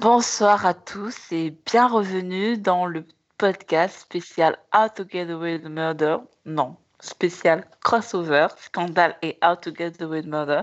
Bonsoir à tous et bien revenue dans le podcast spécial How to Get Away with Murder. Non, spécial crossover, scandale et How to Get Away with Murder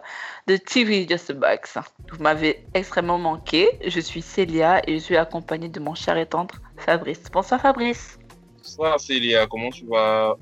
de TV Just a Box. Vous m'avez extrêmement manqué. Je suis Célia et je suis accompagnée de mon cher et tendre Fabrice. Bonsoir Fabrice. Bonsoir Célia, comment tu vas?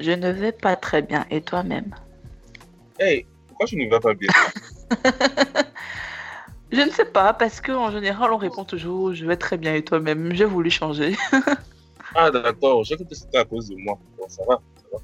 Je ne vais pas très bien et toi-même? Hey, pourquoi tu ne vas pas bien? Je ne sais pas parce que en général on répond toujours je vais très bien et toi-même. J'ai voulu changer. Ah d'accord, je crois que c'était à cause de moi. Bon, ça va, ça va.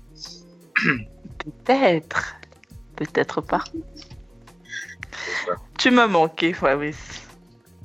Peut-être. Peut-être pas. Tu m'as manqué Fabrice.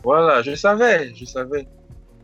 Voilà, je savais, je savais.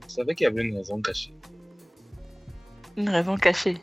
Je savais qu'il y avait une raison cachée. Une raison cachée.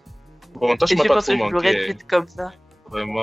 Bon, toi, Et je m'as je pas pense que je l'aurais manqué. dit comme ça. Vraiment.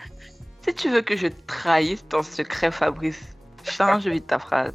si tu veux que je trahisse ton secret, Fabrice, change vite ta phrase.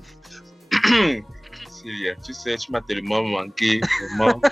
Célia, tu sais, tu m'as tellement manqué. Vraiment.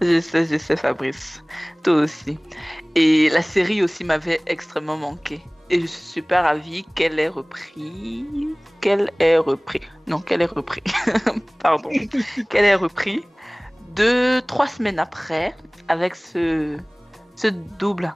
Je sais, je sais, Fabrice. Toi aussi. Et la série aussi m'avait extrêmement manqué. Et je suis super ravie qu'elle ait repris. Qu'elle ait repris. Non, qu'elle ait repris. Pardon. qu'elle ait repris deux, trois semaines après avec ce, ce double.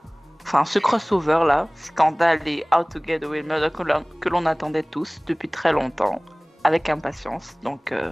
Enfin, ce crossover là, Scandale et How to Get Away Murder que l'on- attendait tous depuis très longtemps, avec impatience. Donc, euh,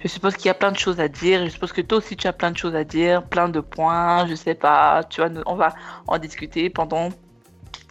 je suppose qu'il y a plein de choses à dire. Je suppose que toi aussi tu as plein de choses à dire, plein de points. Je sais pas. Tu vois, on va en discuter pendant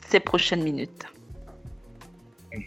ces prochaines minutes.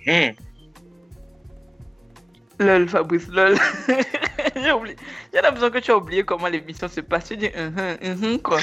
Mhm. Lol, Fabrice, lol. J'ai oublié. J'ai l'impression que tu as oublié comment l'émission se passe. Tu dis hum, hum, quoi.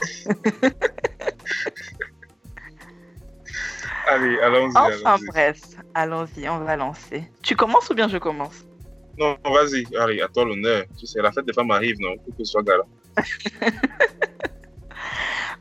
Allez, allons-y. Enfin bref, allons-y, on va lancer. Tu commences ou bien je commence? Non, vas-y, allez, à toi l'honneur. Tu sais, la fête des femmes arrive, non? Faut que ce soit galant.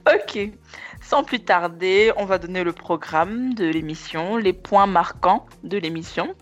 Ok. Sans plus tarder, on va donner le programme de l'émission, les points marquants de l'émission.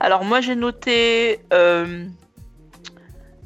Alors moi j'ai noté euh,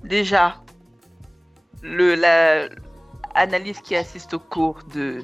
déjà le, la analyse qui assiste au cours de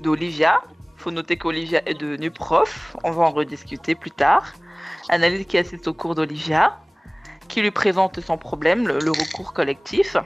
d'Olivia. Faut noter qu'Olivia est devenue prof. On va en rediscuter plus tard. Analyse qui assiste au cours d'Olivia, qui lui présente son problème, le- recours collectif.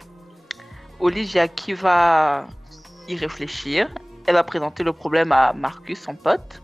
Olivia qui va y réfléchir. Elle va présenter le problème à Marcus, son pote.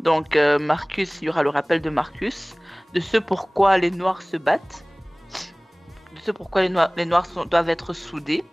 Donc, euh, Marcus, il y aura le rappel de Marcus, de ce pourquoi les Noirs se battent, de ce pourquoi les Noirs, doivent être soudés.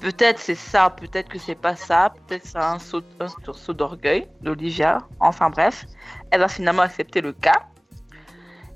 Peut-être c'est ça, peut-être que c'est pas ça, peut-être c'est un saut, un sursaut d'orgueil d'Olivia. Enfin bref, elle va finalement accepter le cas.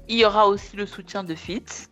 Il y aura aussi le soutien de Fitz,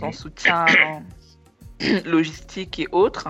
son soutien logistique et autres.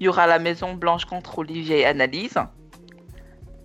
Il y aura la Maison Blanche contre Olivier et Annalise,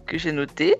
que j'ai noté.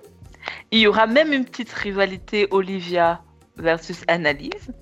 Il y aura même une petite rivalité Olivia versus Annalise.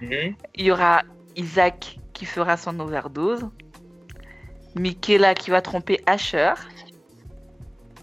Mhm. Il y aura Isaac qui fera son overdose. Michaela qui va tromper Asher.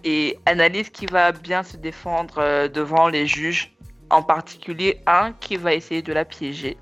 Et Annalise qui va bien se défendre euh, devant les juges. En particulier un qui va essayer de la piéger.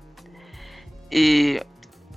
Et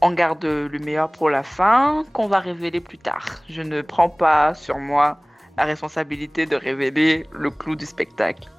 on garde le meilleur pour la fin, qu'on va révéler plus tard. Je ne prends pas sur moi la responsabilité de révéler le clou du spectacle.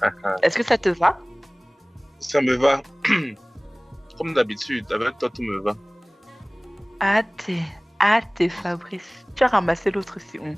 Ah, ah. Est-ce que ça te va? Ça me va. Comme d'habitude, avec toi, tout me va. Ah, t'es Fabrice. Tu as ramassé l'autre si on.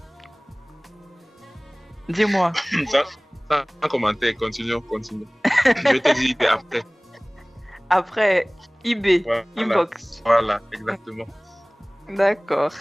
Dis-moi. Ça, ça, un commentaire, continue, continue. Je vais te après. Après, eBay, Voilà, inbox. voilà, exactement. D'accord.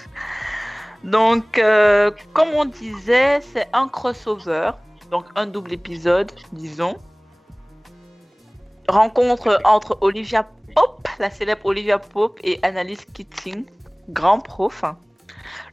Donc, euh, comme on disait, c'est un crossover. Donc, un double épisode, disons. Rencontre entre Olivia la célèbre Olivia Pope, et Annalise Keating, grand prof.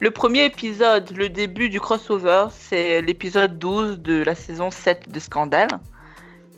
Le premier épisode, le début du crossover, c'est l'épisode 12 de la saison 7 de Scandale,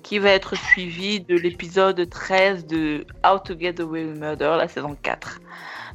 qui va être suivi de l'épisode 13 de How to Get Away with Murder, la saison 4.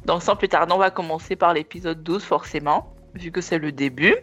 Donc sans plus tarder, on va commencer par l'épisode 12 forcément, vu que c'est le début.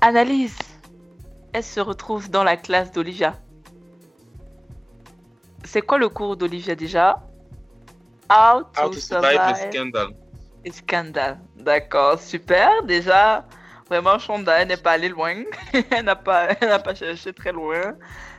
Analyse. Elle se retrouve dans la classe d'Olivia. C'est quoi le cours d'Olivia déjà? How to, How to survive scandal. et scandale. D'accord, super. Déjà, vraiment, Shonda, elle n'est pas allée loin. elle n'a pas, elle pas cherché très loin.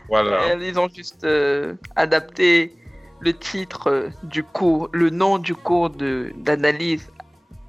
Voilà. Ils ont juste euh, adapté le titre euh, du cours, le nom du cours d'analyse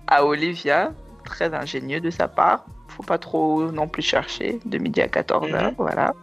à Olivia. Très ingénieux de sa part. Faut pas trop non plus chercher. De midi à 14h, Mhm. voilà.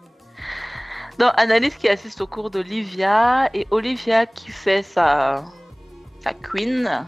Donc, analyse qui assiste au cours d'Olivia et Olivia qui fait sa, sa queen.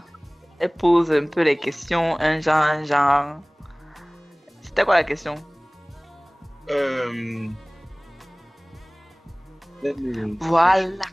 Elle pose un peu les questions, un genre, un genre. C'était quoi la question? Euh... Voilà.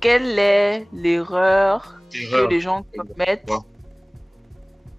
Quelle est l'erreur que les gens commettent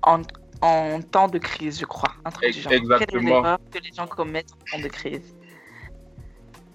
en, en temps de crise, je crois? Un truc Ex- du genre. Quelle est exactement. l'erreur que les gens commettent en temps de crise?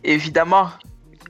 Évidemment,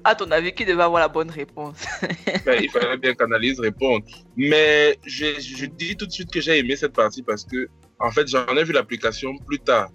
à ton avis, qui devait avoir la bonne réponse? Ben, il fallait bien qu'Analyse réponde. Mais je, je dis tout de suite que j'ai aimé cette partie parce que, en fait, j'en ai vu l'application plus tard.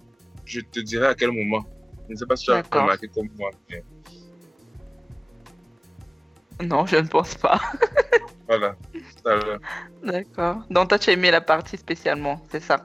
Je te dirai à quel moment. Je ne sais pas si tu as remarqué comme moi. mais Non, je ne pense pas. voilà. D'accord. Donc, toi, tu as aimé la partie spécialement, c'est ça?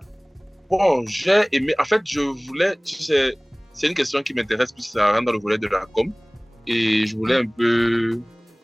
Bon, j'ai aimé. En fait, je voulais. Tu sais, c'est une question qui m'intéresse plus ça rentre dans le volet de la com. Et je voulais un peu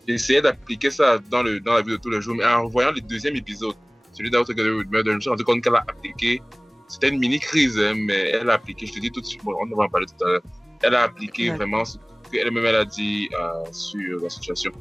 essayer d'appliquer ça dans, le, dans la vie de tous les jours. Mais en voyant le deuxième épisode, celui d'Out Together je me suis rendu compte qu'elle a appliqué. C'était une mini crise, hein, mais elle a appliqué. Je te dis tout de suite, bon, on va en parler tout à l'heure. Elle a appliqué Ouais. vraiment ce qu'elle-même elle a dit euh, sur la situation.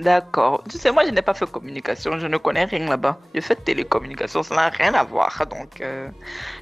D'accord. Tu sais, moi, je n'ai pas fait communication, je ne connais rien là-bas. J'ai fait télécommunication, ça n'a rien à voir. Donc, euh,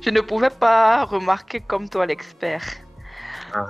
je ne pouvais pas remarquer comme toi l'expert.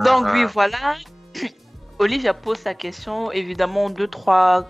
Donc, Ah, oui, voilà. Olivia pose sa question. Évidemment, deux, trois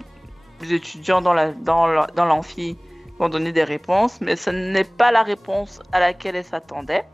étudiants dans la- dans la- dans l'amphi vont donner des réponses, mais ce n'est pas la réponse à laquelle elle s'attendait.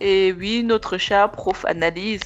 Et oui, notre cher prof analyse,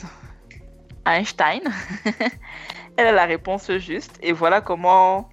Einstein, elle a la réponse juste. Et voilà comment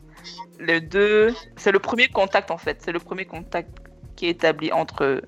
les deux. C'est le premier contact en fait. C'est le premier contact qui est établi entre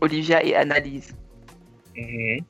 Olivia et Analyse. mhm.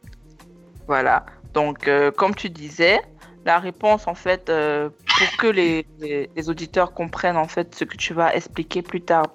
Voilà. Donc, euh, comme tu disais, la réponse, en fait, euh, pour que les, les- les auditeurs comprennent, en fait, ce que tu vas expliquer plus tard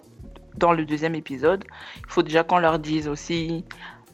dans le deuxième épisode, il faut déjà qu'on leur dise aussi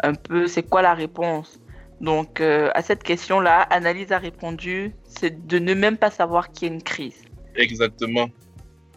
un peu c'est quoi la réponse. Donc, euh, à cette question-là, Analyse a répondu, c'est de ne même pas savoir qu'il y a une crise. Exactement.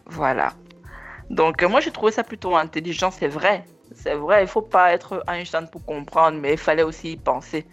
Voilà. Donc, euh, moi, j'ai trouvé ça plutôt intelligent, c'est vrai. C'est vrai, il faut pas être Einstein pour comprendre, mais il fallait aussi y penser.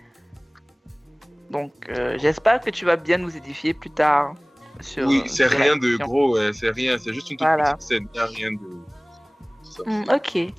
Donc, euh, j'espère que tu vas bien nous édifier plus tard. Sur, Oui, c'est rien de gros, ouais, c'est rien, c'est juste une toute Voilà. petite scène, il n'y a rien de. Hmm, ok,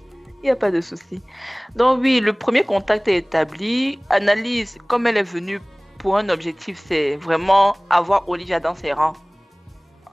a pas de souci. Donc oui, le premier contact est établi. Analyse, comme elle est venue pour un objectif, c'est vraiment avoir Olivia dans ses rangs.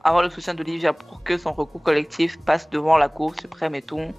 Avoir le soutien d'Olivia pour que son recours collectif passe devant la Cour suprême et tout.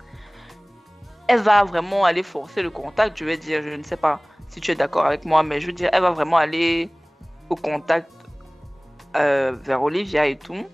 Elle va vraiment aller forcer le contact, je vais dire, je ne sais pas si tu es d'accord avec moi, mais je veux dire, elle va vraiment aller au contact euh, vers Olivia et tout.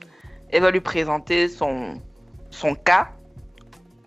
Elle va lui présenter son, son cas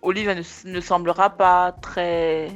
Olivia ne, ne semblera pas très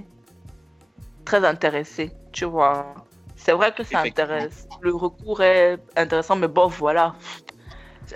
très intéressée, tu vois. C'est vrai que ça intéresse. Le recours est intéressant, mais bon, voilà.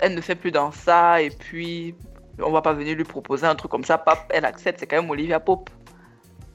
Elle ne fait plus dans ça, et puis on va pas venir lui proposer un truc comme ça. Pap, elle accepte, c'est quand même Olivia Pope.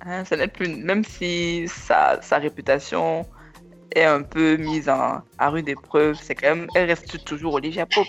Hein, ça n'est plus, même si sa, sa réputation est un peu mise en, à rude épreuve, c'est quand même, elle reste toujours Olivia Pope.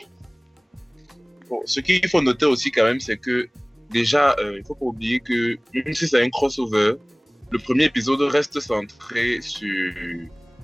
Bon, ce qu'il faut noter aussi quand même, c'est que déjà, euh, il faut pas oublier que même si c'est un crossover, le premier épisode reste centré sur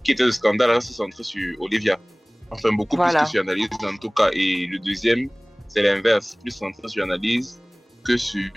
qui était le scandale reste centré sur Olivia. Enfin, beaucoup Voilà. plus que sur Analyse en tout cas. Et le deuxième, c'est l'inverse, plus centré sur Analyse que sur,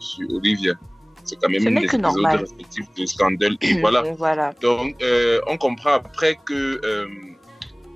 sur Olivia. C'est quand même n'est des épisodes respectifs de scandale. Et voilà. Voilà. Donc, euh, on comprend après que euh,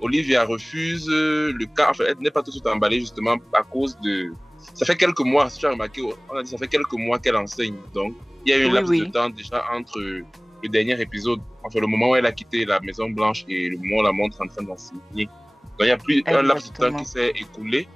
Olivia refuse le cas. Enfin, elle n'est pas tout de suite emballée justement à cause de. Ça fait quelques mois, si tu as remarqué, on a dit ça fait quelques mois qu'elle enseigne. Donc, il y a eu un Oui, laps oui. de temps déjà entre le dernier épisode, enfin le moment où elle a quitté la Maison Blanche et le moment où la montre en train d'enseigner. Donc, il y a plus un laps de temps Exactement. qui s'est écoulé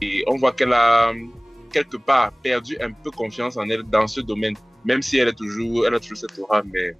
et on voit qu'elle a quelque part perdu un peu confiance en elle dans ce domaine, même si elle est toujours, elle a toujours cette aura, mais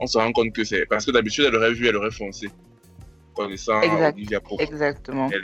on se rend compte que c'est parce que d'habitude elle aurait vu, elle aurait foncé, connaissant Exact. Olivia Pope. Exactement. Elle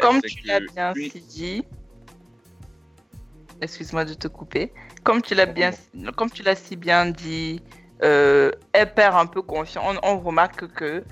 Comme tu l'as bien si dit, excuse-moi de te couper. Comme tu l'as bien, si bien dit, euh, elle perd un peu confiance. On, remarque que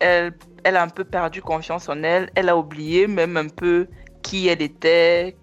elle, elle a un peu perdu confiance en elle. Elle a oublié même un peu qui elle était,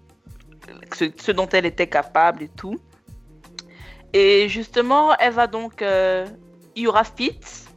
ce, dont elle était capable et tout. Et justement, elle va donc, euh, il y aura Fitz,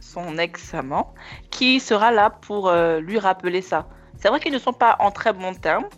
son ex-amant, qui sera là pour euh, lui rappeler ça. C'est vrai qu'ils ne sont pas en très bons termes.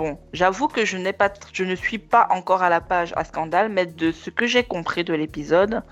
Bon, j'avoue que je, n'ai pas, je ne suis pas encore à la page à scandale, mais de ce que j'ai compris de l'épisode,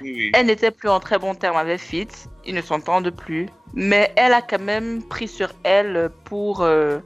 Oui, elle n'était plus en très bons termes avec Fitz. Ils ne s'entendent plus. Mais elle a quand même pris sur elle pour euh,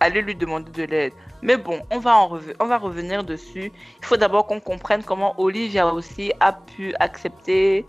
aller lui demander de l'aide. Mais bon, on va, en reve- on va revenir dessus. Il faut d'abord qu'on comprenne comment Olivia aussi a pu accepter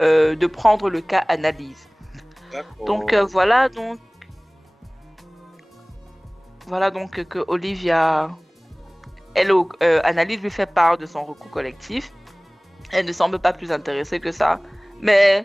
euh, de prendre le cas analyse. d'accord. Donc euh, voilà donc voilà donc que Olivia au- euh, analyse lui fait part de son recours collectif. Elle ne semble pas plus intéressée que ça, mais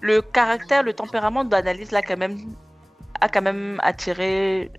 le caractère, le tempérament d'analyse l'a quand même a quand même attiré.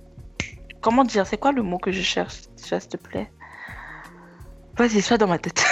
Comment dire C'est quoi le mot que je cherche, s'il te plaît? Vas-y, sois dans ma tête.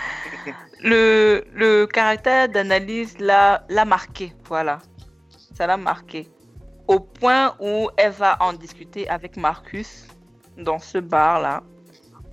le, caractère d'analyse l'a marqué, voilà ça l'a marqué. Au point où elle va en discuter avec Marcus dans ce bar-là.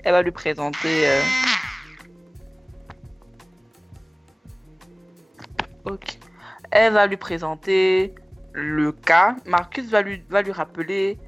Elle va lui présenter. euh, Ok. Elle va lui présenter le cas. Marcus va lui, va lui rappeler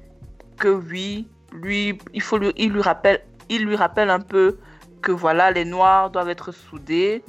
que oui, lui, il faut lui, il lui rappelle, il lui rappelle un peu que voilà, les Noirs doivent être soudés.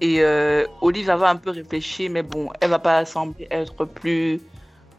Et euh, Olive va un peu réfléchir, mais bon, elle va pas sembler être plus,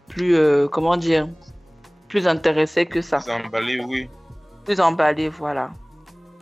plus, euh, comment dire, plus intéressée que ça, Vous emballez, oui. plus emballée, voilà.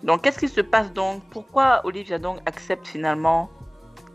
Donc, qu'est-ce qui se passe donc? Pourquoi Olivia donc accepte finalement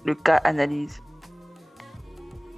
le cas analyse?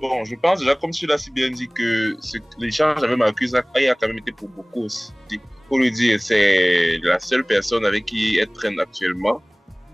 Bon, je pense déjà, comme tu l'as si bien dit, que l'échange avec Marcus a, a quand même été pour beaucoup aussi. Pour lui dire, c'est la seule personne avec qui elle traîne actuellement.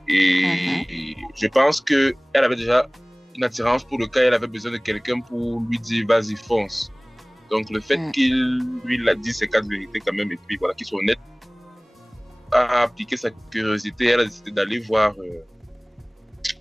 Et je pense que elle avait déjà une attirance pour le cas, elle avait besoin de quelqu'un pour lui dire, vas-y, fonce. Donc, le fait Mm. qu'il lui l'a dit ces quatre vérités quand même, et puis voilà, qu'il soit honnête, a appliqué sa curiosité, elle a décidé d'aller voir euh,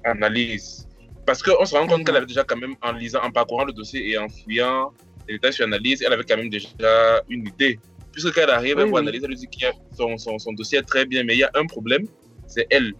Analyse. Parce qu'on se rend compte Mhm. qu'elle avait déjà quand même, en lisant, en parcourant le dossier et en fouillant les détails sur Analyse, elle avait quand même déjà une idée. Puisque quand elle arrive, elle Oui, voit oui. Analyse, elle lui dit que son, son, son dossier est très bien, mais il y a un problème, c'est elle.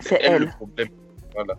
C'est Elle, elle. le problème. Voilà.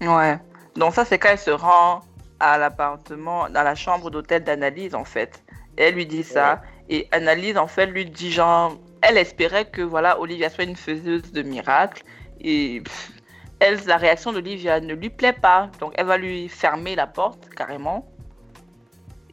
Ouais. Donc ça, c'est quand elle se rend à l'appartement, dans la chambre d'hôtel d'analyse, en fait. Et elle lui dit ça. Et Analyse, en fait, lui dit genre... Elle espérait que, voilà, Olivia soit une faiseuse de miracles. Et pff, elle, la réaction d'Olivia ne lui plaît pas. Donc, elle va lui fermer la porte, carrément.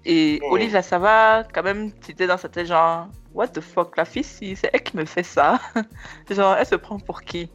Et. Olivia, ça va quand même, c'était dans sa tête, genre... What the fuck, la fille, c'est elle qui me fait ça. genre, elle se prend pour qui?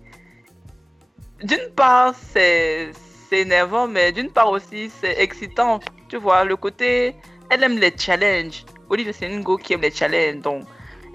D'une part, c'est énervant, mais d'une part aussi, c'est excitant. Tu vois, le côté, elle aime les challenges. Olivia, c'est une go qui aime les challenges. Donc,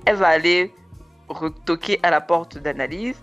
elle va aller retoquer à la porte d'analyse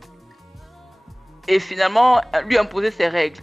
et finalement lui imposer ses règles.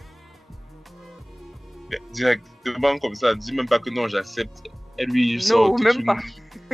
Directement comme ça, dis même pas que non, j'accepte. Elle lui Non, sort toute même une- pas.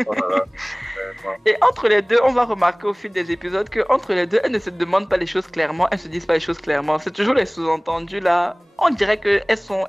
Voilà. Et entre les deux, on va remarquer au fil des épisodes que entre les deux, elles ne se demandent pas les choses clairement, elles se disent pas les choses clairement. C'est toujours les sous-entendus là. On dirait que elles sont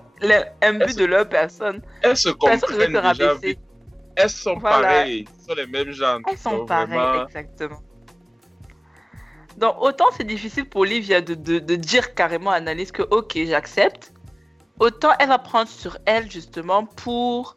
imbues de leur personne. Elles se comprennent déjà. Elles sont Voilà. pareilles. Elles sont les mêmes gens. Elles sont pareilles, vraiment, exactement. Donc, autant c'est difficile pour Olivia de, de, de dire carrément à Annalise que, ok, j'accepte, autant elle va prendre sur elle, justement, pour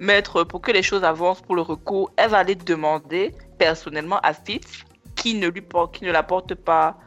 mettre, pour que les choses avancent pour le recours, elle va aller demander personnellement à Fitz, qui ne, lui, qui ne la porte pas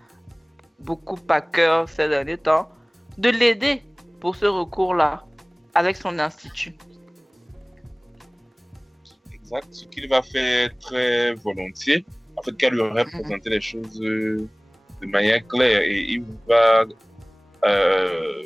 beaucoup à cœur ces derniers temps, de l'aider pour ce recours-là, avec son institut. Exact. Ce qu'il va faire très volontiers. En fait, qu'elle lui aurait Mhm. présenté les choses euh, de manière claire. Et il va euh,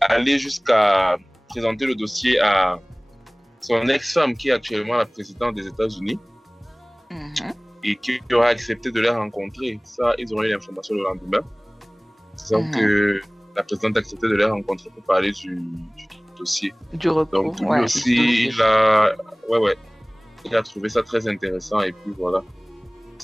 aller jusqu'à présenter le dossier à son ex-femme, qui est actuellement la présidente des États-Unis, Mhm. et qui aura accepté de les rencontrer. Ça, ils auront eu l'information le lendemain. Disant Mhm. que la présidente a accepté de les rencontrer pour parler du, du dossier. Du recours. Donc, lui ouais, aussi, il a. Ouais, ouais. il a trouvé ça très intéressant et puis voilà.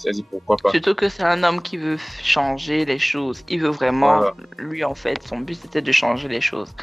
Il dit pourquoi pas. Surtout que c'est un homme qui veut changer les choses. Il veut vraiment, Voilà. lui en fait, son but c'était de changer les choses.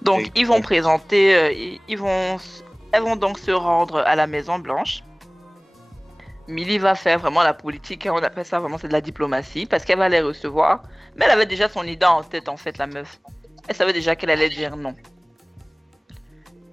Donc ils vont présenter, euh, ils, vont, elles vont donc se rendre à la Maison Blanche. Millie va faire vraiment la politique, hein, on appelle ça vraiment c'est de la diplomatie, parce qu'elle va les recevoir. Mais elle avait déjà son idée en tête en fait, la meuf. Elle savait déjà qu'elle allait dire non.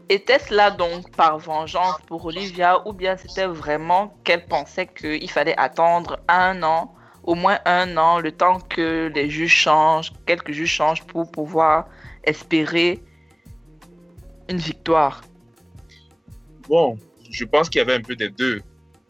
Était-ce là donc par vengeance pour Olivia ou bien c'était vraiment qu'elle pensait qu'il fallait attendre un an, au moins un an, le temps que les juges changent, quelques juges changent pour pouvoir espérer une victoire? Bon, je pense qu'il y avait un peu des deux.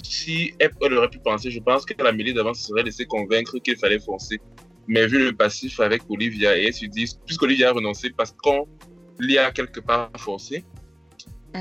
Si elle, aurait pu penser, je pense que la mêlée d'avant se serait laissé convaincre qu'il fallait foncer. Mais vu le passif avec Olivia, et elle se dit, puisqu'Olivia a renoncé parce qu'on l'y a quelque part forcé,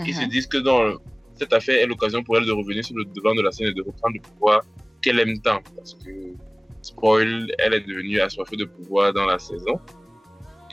ils se Mhm. disent que dans cette affaire est l'occasion pour elle de revenir sur le devant de la scène et de reprendre le pouvoir qu'elle aime tant. Parce que, spoil, elle est devenue assoiffée de pouvoir dans la saison.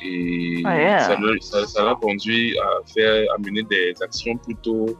Et Ah, yeah. ça le- ça ça l'a conduit à faire, à mener des actions plutôt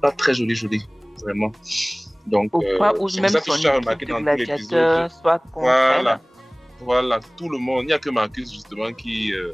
pas très jolies, jolies, vraiment. Donc, Au euh, point où c'est même ça que équipe remarqué dans gladiateurs soit contre Voilà. Voilà, tout le monde. Il n'y a que Marcus, justement, qui, euh,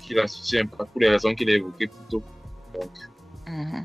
qui la soutient, pas pour les raisons qu'il a évoquées plus tôt. Donc. Mhm.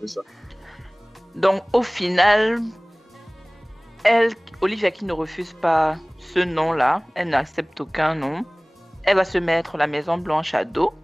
c'est ça. Donc au final, elle, Olivia qui ne refuse pas ce nom-là, elle n'accepte aucun nom, elle va se mettre la Maison Blanche à dos.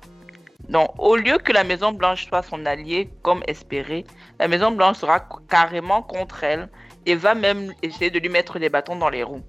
Donc au lieu que la Maison Blanche soit son allié comme espéré, la Maison Blanche sera carrément contre elle et va même essayer de lui mettre des bâtons dans les roues.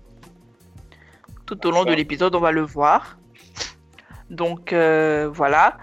Tout au long de l'épisode, on va le voir. Donc euh, voilà.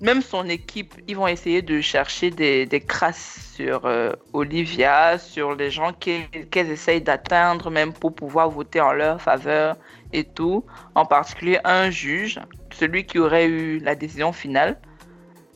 Même son équipe, ils vont essayer de chercher des, des crasses sur euh, Olivia, sur les gens qu'elles qu'elles essayent d'atteindre, même pour pouvoir voter en leur faveur et tout. En particulier un juge, celui qui aurait eu la décision finale.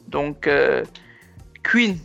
Donc, euh, Queen,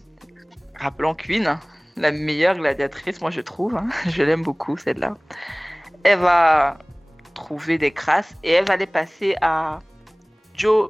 rappelons Queen, hein, la meilleure gladiatrice, moi je trouve, hein, je l'aime beaucoup celle-là. Elle va trouver des crasses et elle va les passer à Joe,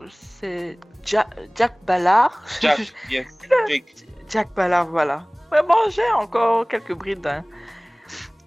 Ja- Jack Ballard. Jack, yes, Jake. Jack Ballard, voilà. Vraiment, j'ai encore quelques brides. hein.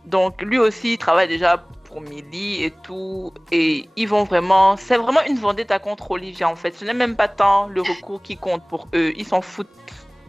Donc, lui aussi, il travaille déjà pour Millie et tout. Et ils vont vraiment. C'est vraiment une vendetta contre Olivia, en fait. Ce n'est même pas tant le recours qui compte pour eux. Ils s'en foutent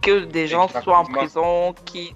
que des gens soient en prison. Qui...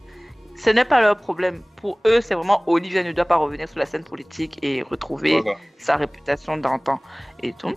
Ce n'est pas leur problème. Pour eux, c'est vraiment Olivia ne doit pas revenir sur la scène politique et retrouver Voilà. sa réputation d'antan et tout.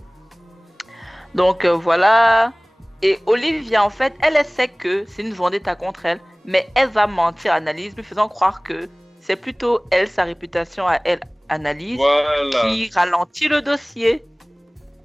Donc euh, voilà. Et Olivia, en fait, elle elle sait que c'est une vendetta contre elle, mais elle va mentir à Analyse, lui faisant croire que c'est plutôt elle, sa réputation à elle, Analyse, Voilà. qui ralentit le dossier.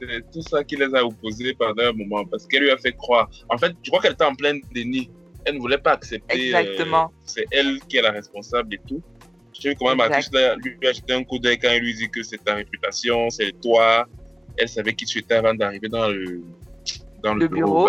C'est tout ça qui les a opposés pendant un moment parce qu'elle lui a fait croire. En fait, je crois qu'elle était en plein déni. Elle ne voulait pas accepter. euh, Exactement. c'est elle qui est la responsable et tout. Je sais comment. Marcus lui a jeté un coup d'œil quand il lui dit que c'est ta réputation, c'est toi. Elle savait qui tu étais avant d'arriver dans le, dans le, Le bureau.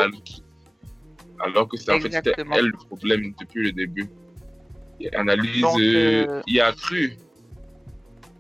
Alors que c'est en fait elle le problème depuis le début. Et analyse, Donc, euh, il a cru.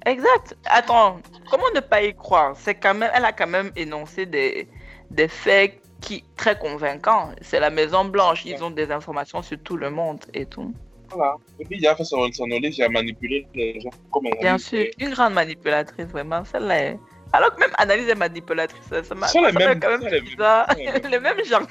Exact. Attends, comment ne pas y croire? C'est quand même, elle a quand même énoncé des, des faits qui très convaincants. C'est la Maison Blanche, ils ont des informations sur tout le monde et tout. Voilà. Et puis il a fait son, son knowledge, il a manipulé les gens. Comme Bien sûr, une grande manipulatrice, vraiment. Celle-là est... Alors que même Analyse est manipulatrice, ça m'a quand même les bizarre. mêmes. les mêmes gens.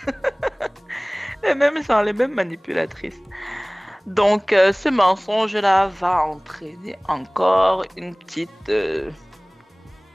les mêmes gens, les mêmes manipulatrices. Donc, euh, ce mensonge-là va entraîner encore une petite, euh,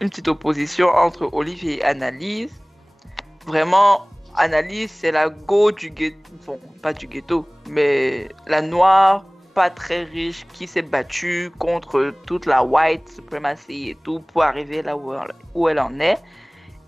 une petite opposition entre Olivier et Analyse. Vraiment, Analyse, c'est la go du ghetto. Bon, pas du ghetto, mais la noire, pas très riche, qui s'est battue contre toute la white supremacy et tout pour arriver là où elle, en est.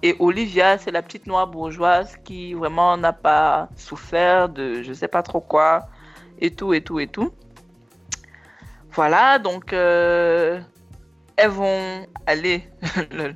Et Olivia, c'est la petite noire bourgeoise qui vraiment n'a pas souffert de je sais pas trop quoi, et tout, et tout, et tout. Voilà, donc euh, elles vont aller le-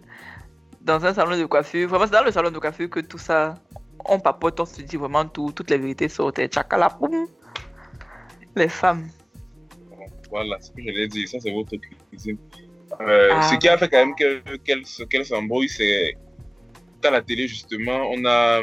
dans un salon de coiffure. Vraiment, c'est dans le salon de coiffure que tout ça, on papote, on se dit vraiment tout, toutes les vérités sortent. Tchakala. Les femmes. Voilà, ce que je l'ai dit, ça c'est votre cuisine. Euh, Ah. Ce qui a fait quand même que- qu'elle qu'elle s'embrouille, c'est qu'à la télé, justement, on a.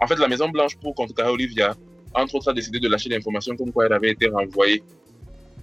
En fait, la Maison Blanche, pour contrecarrer Olivia, entre autres, a décidé de lâcher l'information comme quoi elle avait été renvoyée.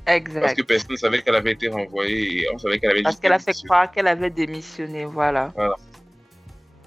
Exact. Parce que personne ne savait qu'elle avait été renvoyée et on savait qu'elle avait Parce qu'elle a fait croire qu'elle avait démissionné, voilà.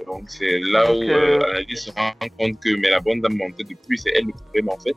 Donc c'est là Donc, où euh, euh, Annalise se rend compte que mais la bonne dame mentait depuis, c'est elle le problème en fait.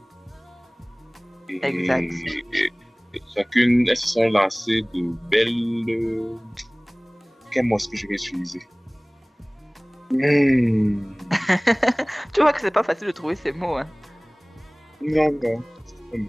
Et, Exact. et- et chacune, elles se sont lancées de belles. euh, Quel mot est-ce que je vais utiliser? Hmm, Tu vois que c'est pas facile de trouver ces mots. Hein. Non, non, c'est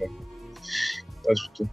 pas du tout.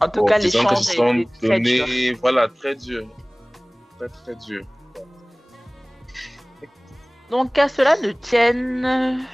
En tout Bon, cas, que l'échange se sont donnés, voilà, très dur. Très, très dur. Donc, qu'à cela ne tienne,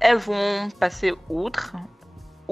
elles vont passer outre.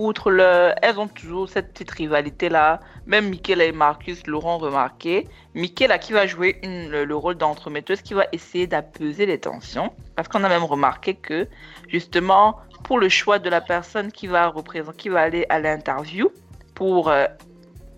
Outre le. Elles ont toujours cette petite rivalité-là. Même Michaela et Marcus l'auront remarqué. Michaela qui va jouer le, le rôle d'entremetteuse, qui va essayer d'apaiser les tensions. Parce qu'on a même remarqué que, justement, pour le choix de la personne qui va représenter, qui va aller à l'interview, pour euh,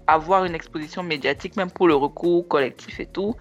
avoir une exposition médiatique, même pour le recours collectif et tout,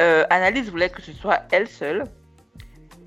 euh, Annalise voulait que ce soit elle seule.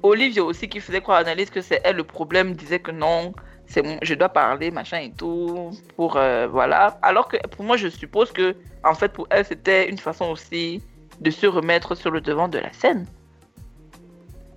Olivier aussi qui faisait croire à Annalise que c'est elle le problème, disait que non, c'est je dois parler, machin et tout, pour euh, voilà. Alors que pour moi, je suppose que en fait pour elle c'était une façon aussi de se remettre sur le devant de la scène.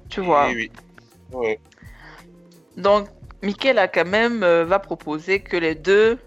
Tu vois. Oui, oui. Donc, Mickaël a quand même euh, va proposer que les deux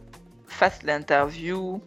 fassent l'interview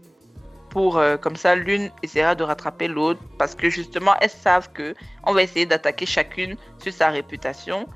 pour euh, comme ça l'une essaiera de rattraper l'autre parce que justement elles savent que on va essayer d'attaquer chacune sur sa réputation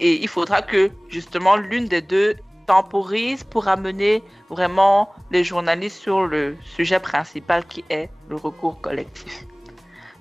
et il faudra que justement l'une des deux temporise pour amener vraiment les journalistes sur le sujet principal qui est le recours collectif.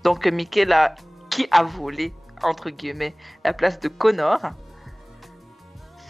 Donc Mickaël a qui a volé entre guillemets la place de Connor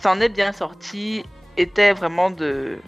s'en est bien sorti, était vraiment de.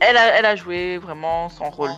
Elle a, elle a joué vraiment son rôle.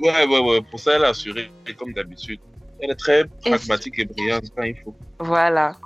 Ouais, ouais, ouais. Pour ça, elle a assuré, comme d'habitude. Elle est très pragmatique et brillante quand il faut. Voilà.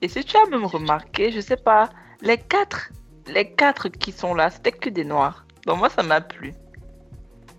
Et si tu as même remarqué, je sais pas, les quatre, les quatre qui sont là, c'était que des noirs. Donc moi, ça m'a plu.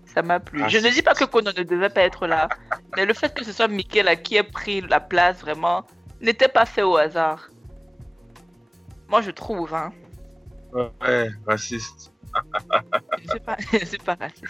Ça m'a plu. Ah, je ne dis pas que Kono ne devait pas être là, mais le fait que ce soit Michaela qui ait pris la place vraiment n'était pas fait au hasard. Moi, je trouve, hein. Ouais, raciste. Je pas, je suis pas raciste.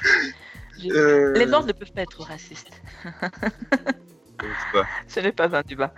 Je- Euh, Les noirs ne peuvent pas être racistes. Ce n'est pas un débat.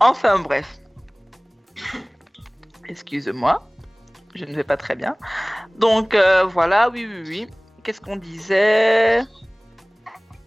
Enfin bref. Excuse-moi. Je ne vais pas très bien. Donc euh, voilà, oui, oui, oui. Qu'est-ce qu'on disait?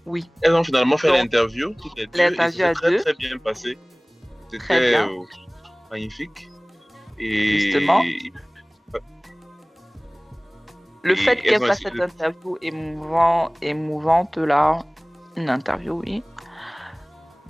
Oui, Elles ont finalement fait l'interview, l'interview à très, deux. très bien passé. Très C'était magnifique. Et Justement. Le fait qu'elle fasse cette interview émouvant, émouvante là, une interview, oui,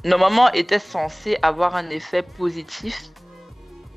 normalement était censé avoir un effet positif,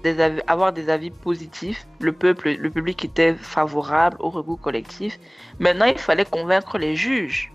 des avis- avoir des avis positifs. Le peuple, le public était favorable au recours collectif. Maintenant, il fallait convaincre les juges.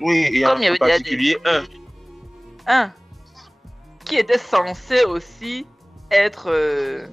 Oui, et Comme en il y avait déjà des- particulier un. un qui était censé aussi être euh,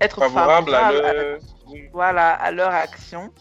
être Favorable à favorable à la-. Oui. Voilà, à leur action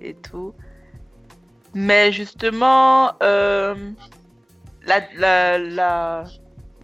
et tout. Mais justement, euh,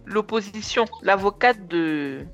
l'opposition, l'avocate de,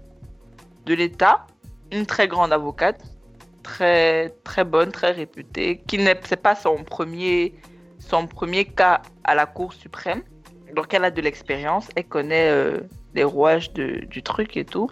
l'État, une très grande avocate, très, très bonne, très réputée, qui n'est pas son premier, cas à la Cour suprême. Donc elle a de l'expérience, elle connaît euh, les rouages du truc et tout.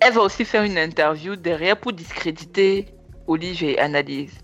Elle va aussi faire une interview derrière pour discréditer Olive et Annalise.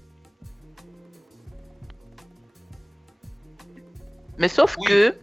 Mais sauf Oui. que.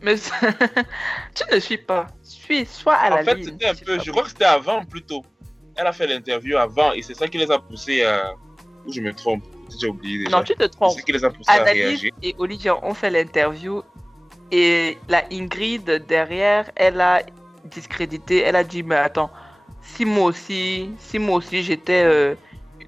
Mais tu ne suis pas. Suis, sois à la En fait, ligne. c'était un peu... Je crois que c'était avant plutôt. Elle a fait l'interview avant et c'est ça qui les a poussés à... Ou je me trompe J'ai oublié déjà. Non, tu te trompes. C'est ce qui les a poussés à réagir. et Olivia ont fait l'interview et la Ingrid derrière, elle a discrédité, elle a dit mais attends, si moi aussi, si moi aussi j'étais euh,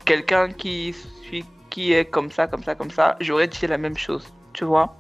quelqu'un qui suis qui est comme ça, comme ça, comme ça, j'aurais dit la même chose, tu vois?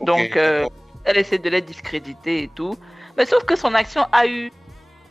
Donc euh, elle essaie de les discréditer et tout, mais sauf que son action a eu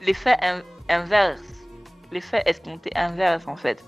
l'effet in- inverse, l'effet escompté inverse en fait.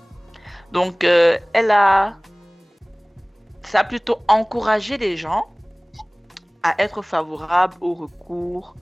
Donc euh, elle a ça a plutôt encouragé les gens à être favorable au recours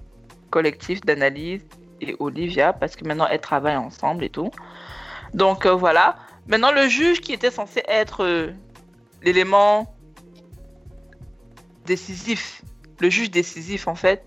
collectif d'analyse et Olivia, parce que maintenant elles travaillent ensemble et tout. Donc euh, voilà. Maintenant, le juge qui était censé être euh, l'élément décisif, le juge décisif en fait,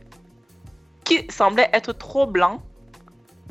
qui semblait être trop blanc,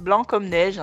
blanc comme neige.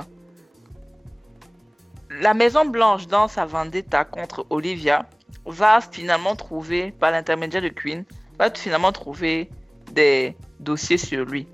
La Maison Blanche, dans sa vendetta contre Olivia, va finalement trouver, par l'intermédiaire de Queen, va finalement trouver des dossiers sur lui.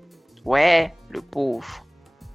Ouais, le pauvre.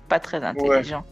Pas très intelligent.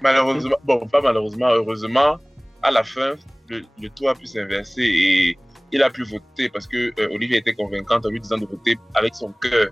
Malheureusement, bon, pas malheureusement, heureusement, à la fin, le, le tout a pu s'inverser et il a pu voter parce que euh, Olivia était convaincante en lui disant de voter avec son cœur.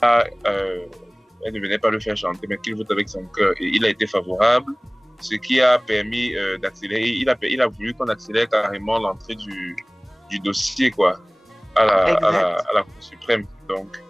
Pas, euh, elle ne venait pas le faire chanter, mais qu'il vote avec son cœur. Et il a été favorable, ce qui a permis euh, d'accélérer. Il a, il a voulu qu'on accélère carrément l'entrée du, du dossier, quoi, à la, à la, à la Cour suprême. Donc,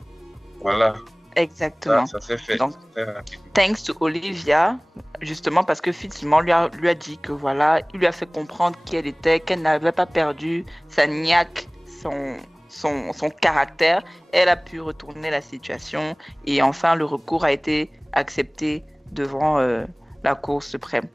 voilà. Exactement. Ça, ça s'est fait. Donc, très thanks to Olivia, justement parce que finalement lui a, lui a dit que voilà, il lui a fait comprendre qui elle était, qu'elle n'avait pas perdu sa niaque, son, son, son caractère. Elle a pu retourner la situation et enfin le recours a été accepté devant euh, la Cour suprême.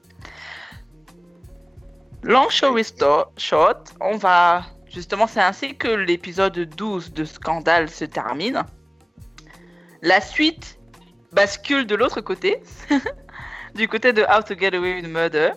Long story sto- short, on va justement, c'est ainsi que l'épisode 12 de Scandale se termine. La suite bascule de l'autre côté, du côté de How to Get Away with Murder,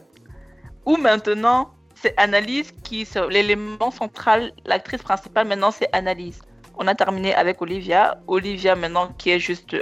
où maintenant c'est Annalise qui, c'est l'élément central, l'actrice principale maintenant c'est Annalise. On a terminé avec Olivia. Olivia maintenant qui est juste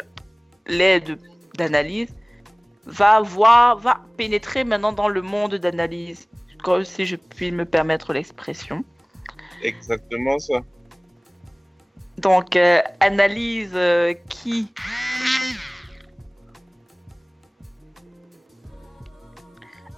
l'aide d'Annalise va voir, va pénétrer maintenant dans le monde d'Annalise, comme si je puis me permettre l'expression. Exactement ça. Donc, euh, analyse euh, qui?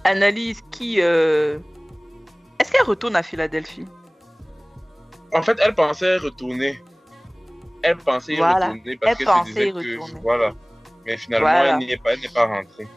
Analyse qui euh, Est-ce qu'elle retourne à Philadelphie? En fait, elle pensait retourner. Elle pensait y Voilà. retourner parce Elle qu'elle pensait se disait y que retourner. voilà. Mais finalement, Voilà. elle n'y est pas, elle n'est pas rentrée.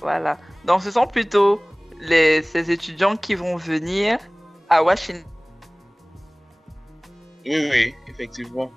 Voilà. Donc, ce sont plutôt les, ces étudiants qui vont venir à Washington. Oui, oui, effectivement.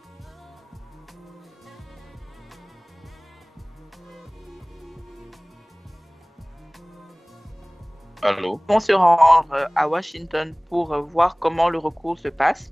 Allô? vont se rendre euh, à Washington pour euh, voir comment le recours se passe.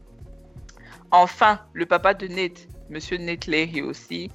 Enfin, le papa de Nate, Monsieur Nate aussi,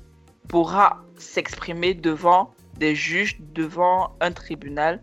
pourra s'exprimer devant des juges, devant un tribunal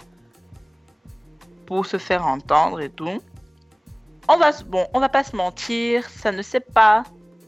pour se faire entendre et tout. On va, bon, on va pas se mentir, ça ne s'est pas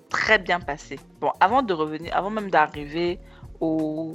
très bien passé. Bon, avant de revenir, avant même d'arriver au,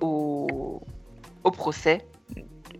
au, procès,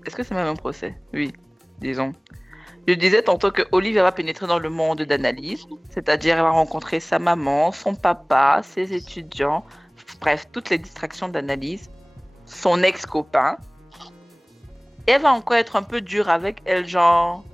est-ce que c'est même un procès? Oui, disons. Je disais tantôt que Olivia va pénétrer dans le monde d'analyse, c'est-à-dire elle va rencontrer sa maman, son papa, ses étudiants, bref, toutes les distractions d'analyse, son ex-copain. Et elle va encore être un peu dure avec elle, genre,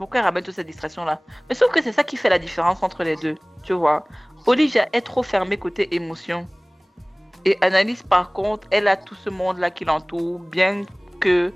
pourquoi elle ramène toutes ces distractions-là Mais sauf que c'est ça qui fait la différence entre les deux, tu vois. Olivia est trop fermée côté émotion. Et Analyse, par contre, elle a tout ce monde-là qui l'entoure, bien que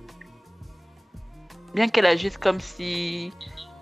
bien qu'elle agisse comme si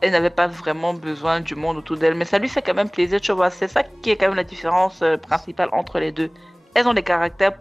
elle n'avait pas vraiment besoin du monde autour d'elle, mais ça lui fait quand même plaisir, tu vois. C'est ça qui est quand même la différence euh, principale entre les deux. Elles ont des caractères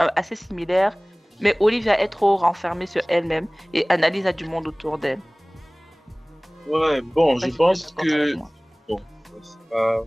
euh, assez similaires, mais Olivia est trop renfermée sur elle-même et Annalise a du monde autour d'elle. Ouais, bon, je pense que. Bon, pas.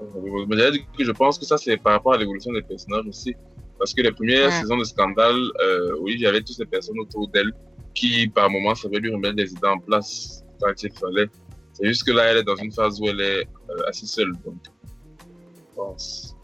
euh, je pense que ça, c'est par rapport à l'évolution des personnages aussi. Parce que les premières saisons de Scandale, euh, oui, il y avait toutes ces personnes autour d'elle qui, par moments, savaient lui remettre des idées en place quand il fallait. C'est juste que là, elle est dans une phase où elle est euh, assez seule. Donc, je pense.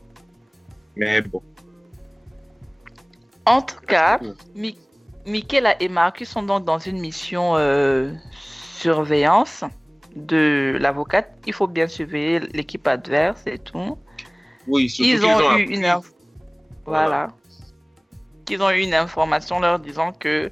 Mais bon. En tout cas, Mi- Michaela et Marcus sont donc dans une mission euh, surveillance de l'avocate. Il faut bien surveiller l'équipe adverse et tout. Oui, Ils ont, eu appris- une inf- voilà. Qu'ils ont eu une information leur disant que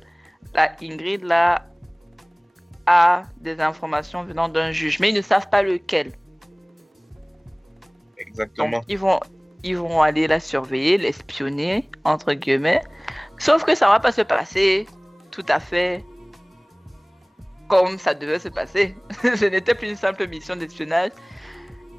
la Ingrid là a des informations venant d'un juge, mais ils ne savent pas lequel. Donc Exactement. ils vont ils vont aller la surveiller, l'espionner entre guillemets. Sauf que ça va pas se passer tout à fait comme ça devait se passer. Ce n'était plus une simple mission d'espionnage.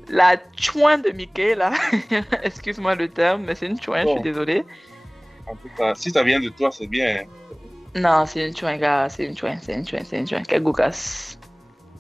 la chouin de Michaela, excuse-moi le terme, mais c'est une chouin, je suis désolée. En tout cas, si ça vient de toi, c'est bien. Non, c'est une chouin, gars, c'est une chouin, c'est une chouin, c'est une chouin. Quelle gougasse.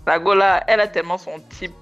La Gola, elle a tellement son type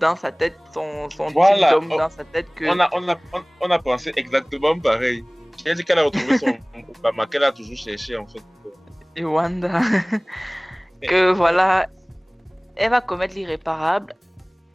dans sa tête, son, son Voilà. type d'homme Oh. dans sa tête que. On a, on, a, on, on a pensé exactement pareil. J'ai dit qu'elle a retrouvé son Obama, qu'elle a toujours cherché en fait. et Wanda. Que voilà, elle va commettre l'irréparable.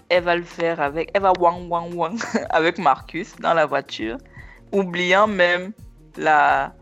Elle va le faire avec. Elle va wang wang wang avec Marcus dans la voiture, oubliant même la,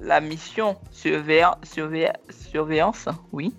la mission surveilla- surveilla- surveillance, oui,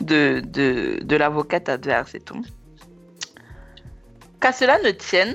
de, de, de l'avocate adverse et tout. Qu'à cela ne tienne,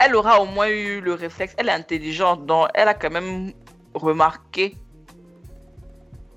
elle aura au moins eu le réflexe. Elle est intelligente, donc elle a quand même remarqué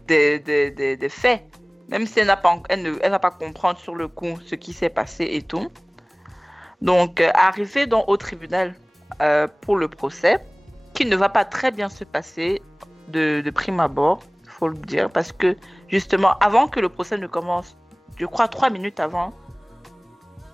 des, des, des faits, même si elle n'a pas, elle ne, elle va pas comprendre sur le coup ce qui s'est passé et tout. Donc, euh, arrivé au tribunal euh, pour le procès, qui ne va pas très bien se passer de, de prime abord, il faut le dire, parce que justement, avant que le procès ne commence, je crois trois minutes avant,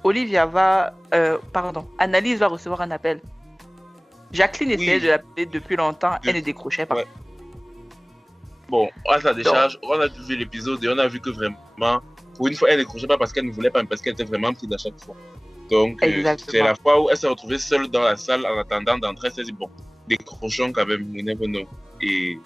Olivia va, euh, pardon, Annalise va recevoir un appel. Jacqueline essayait de l'appeler depuis longtemps, elle ne décrochait pas. Ouais. Bon, à sa décharge, on a vu l'épisode et on a vu que vraiment, pour une fois, elle décrochait pas parce qu'elle ne voulait pas, mais parce qu'elle était vraiment prise à chaque fois. Donc, euh, c'est la fois où elle s'est retrouvée seule dans la salle en attendant d'entrer. Elle s'est dit, bon, décrochons quand même, know. Et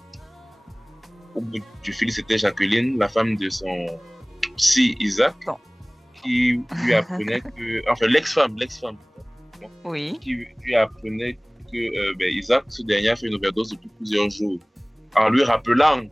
au bout du fil, c'était Jacqueline, la femme de son psy Isaac, Non. qui lui apprenait que, enfin, l'ex-femme, l'ex-femme, Oui. qui lui apprenait que euh, ben, Isaac, ce dernier, a fait une overdose depuis plusieurs jours. En lui rappelant,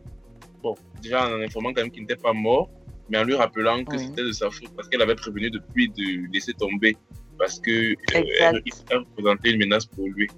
bon, déjà en informant quand même qu'il n'était pas mort, mais en lui rappelant que Oui. c'était de sa faute parce qu'elle avait prévenu depuis de laisser tomber, parce que euh, elle, elle représentait une menace pour lui.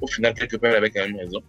Au final, quelque part, elle avait quand même raison.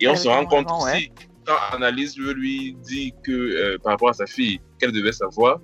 Et on se rend compte raison, aussi, quand Analyse lui, lui dit que euh, par rapport à sa fille, qu'elle devait savoir,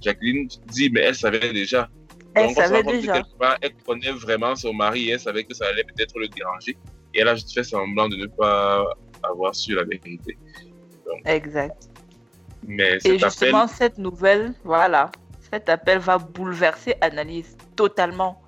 Jacqueline dit, mais elle savait déjà. Elle Donc, on se savait rend compte que déjà. quelque part, elle connaît vraiment son mari et elle savait que ça allait peut-être le déranger. Et elle a juste fait semblant de ne pas avoir su la vérité. Exact. Mais Et appel, justement, cette nouvelle, voilà, cet appel va bouleverser Annalise totalement,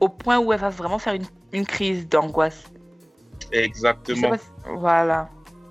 au point où elle va vraiment faire une, une crise d'angoisse. Exactement. si- Voilà.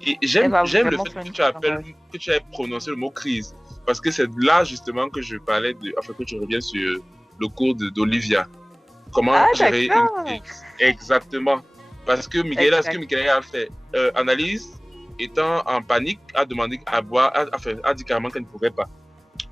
Et j'aime, le fait que tu, appelles, que tu aies prononcé le mot crise. Parce que c'est là justement que je parlais de. Enfin, que tu reviens sur le cours de- d'Olivia. Comment Ah, gérer une crise. Exactement. Parce que Michaela, ce que. Michaela a fait, euh, Analyse, étant en panique, a demandé à boire, a, a dit carrément qu'elle ne pouvait pas.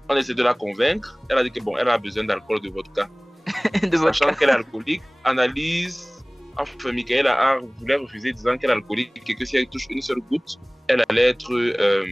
On essaie de la convaincre. Elle a dit que bon, elle a besoin d'alcool, de vodka. de Sachant qu'elle est alcoolique, Analyse, enfin, Michael a, voulait refuser disant qu'elle est alcoolique et que si elle touche une seule goutte, elle allait être euh,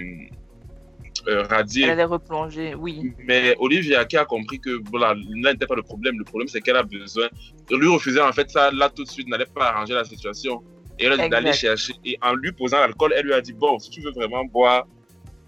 euh, radiée. Elle allait replonger, oui. Mais Olivia qui a compris que voilà, là n'était pas le problème, le problème c'est qu'elle a besoin. Lui refuser en fait ça là tout de suite n'allait pas arranger la situation. Et elle a dit d'aller chercher. Et en lui posant l'alcool, elle lui a dit Bon, si tu veux vraiment boire,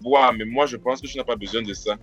bois, mais moi je pense que tu n'as pas besoin de ça.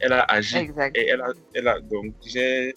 Elle a agi. Exact. Et elle a, elle a donc j'ai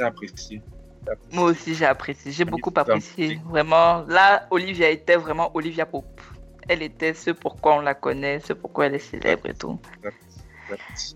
apprécié. Moi aussi, j'ai apprécié. J'ai beaucoup apprécié. Vraiment, là, Olivia était vraiment Olivia Pope. Elle était ce pourquoi on la connaît, ce pourquoi elle est célèbre et tout.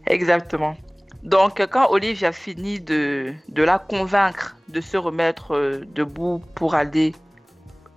Exactement. Donc, quand Olivia finit de, de la convaincre de se remettre euh, debout pour aller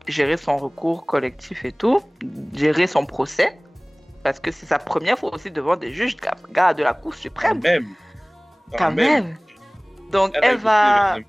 gérer son recours collectif et tout, gérer son procès, parce que c'est sa première fois aussi devant des juges gars, de la Cour Quand suprême, même. quand même. Donc, Elle va...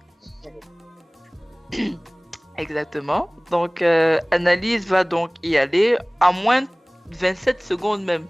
Exactement. Donc, euh, Annalise va donc y aller à moins de 27 secondes même,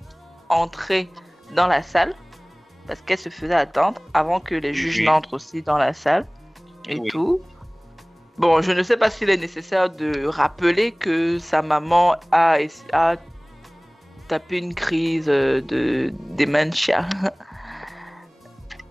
entrer dans la salle, parce qu'elle se faisait attendre avant que les juges Oui. n'entrent aussi dans la salle et Oui. tout. Bon, je ne sais pas s'il est nécessaire de rappeler que sa maman a, a tapé une crise euh, de dementia.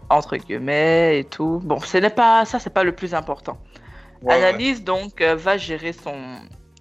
entre guillemets et tout. Bon, ce n'est pas ça, c'est pas le plus important. Voilà. Annalise donc euh, va gérer son,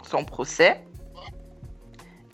son procès.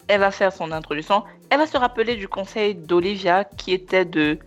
Elle va faire son introduction. Elle va se rappeler du conseil d'Olivia qui était de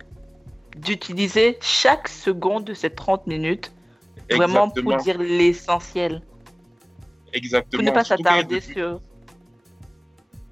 d'utiliser chaque seconde de ces 30 minutes vraiment pour dire l'essentiel. Exactement. Pour ne pas s'attarder début- sur.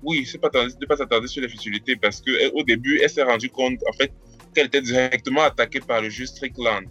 Oui, c'est pas ne pas s'attarder sur les futilités parce que elle- au début, elle s'est rendue compte en fait qu'elle était directement attaquée par le juge Strickland.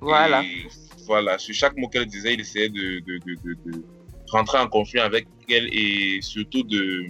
Voilà. Et voilà, sur chaque mot qu'elle disait, il essayait de, de, de, de, de rentrer en conflit avec elle et surtout de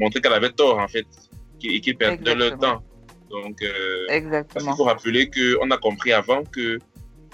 montrer qu'elle avait tort, en fait, et qu'ils perdaient leur temps. Donc, euh, parce Exactement. faut rappeler qu'on a compris avant que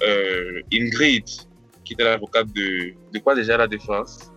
euh, Ingrid, qui était l'avocate de, de quoi déjà la défense?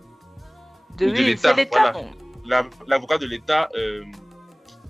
De, l'État, voilà. L'avocat de l'État euh,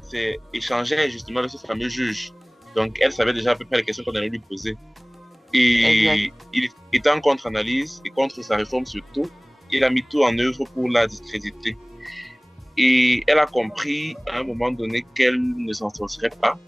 s'est échangé justement avec ce fameux juge. Donc, elle savait déjà à peu près les questions qu'on allait lui poser. Et il était en contre-analyse et contre sa réforme surtout. Il a mis tout en œuvre pour la discréditer. Et elle a compris à un moment donné qu'elle ne s'en sortirait pas.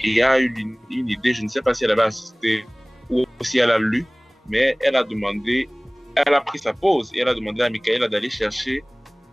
Et il y a eu une, une idée, je ne sais pas si elle avait assisté ou si elle a lu, mais elle a demandé, elle a pris sa pause et elle a demandé à Michaela d'aller chercher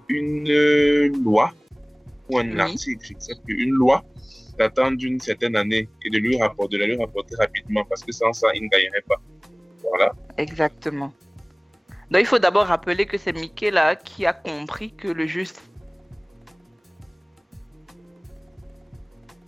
une loi ou un Oui. article, je ne sais plus, une loi datant d'une certaine année et de lui rapporter, de la lui rapporter rapidement parce que sans ça, il ne gagnerait pas. Voilà. Exactement. Donc il faut d'abord rappeler que c'est Mickey là qui a compris que le juste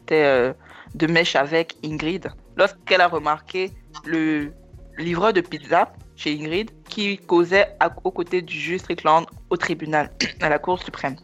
était euh, de mèche avec Ingrid. Lorsqu'elle a remarqué le livreur de pizza chez Ingrid qui causait à- aux côtés du juge Strickland au tribunal, à la Cour suprême.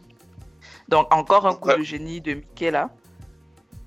Donc encore un coup Ouais. de génie de Mickey là.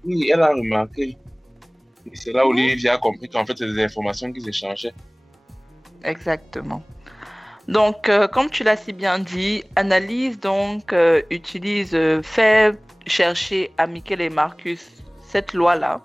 Oui, elle a remarqué. Et c'est là où Olivia a compris qu'en fait, c'est des informations qu'ils échangeaient. Exactement. Donc, euh, comme tu l'as si bien dit, Analyse donc euh, utilise, euh, fait chercher à Michael et Marcus cette loi-là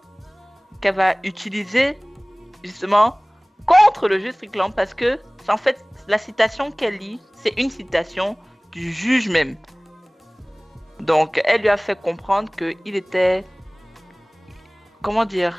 qu'elle va utiliser justement contre le juge Strickland parce que c'est en fait la citation qu'elle lit, c'est une citation du juge même. Donc, elle lui a fait comprendre qu'il était, comment dire,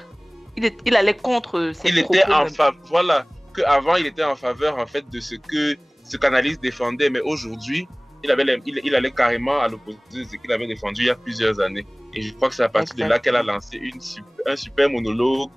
il, est- il allait contre ses Il propos était en faveur, voilà, qu'avant, il était en faveur, en fait, de ce que ce qu'Analyse défendait, mais aujourd'hui, il, avait les- il, il allait carrément à l'opposé de ce qu'il avait défendu il y a plusieurs années. Et je crois que c'est à partir de là qu'elle a lancé une un super monologue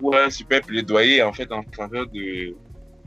ou un super plaidoyer, en fait, en faveur de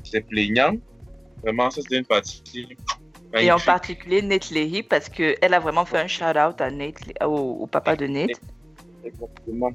ses plaignants. Vraiment, ça, c'était une partie. Et en particulier Nate Leahy parce qu'elle a vraiment fait un shout-out à Nate, au, au papa de Nate. Exactement.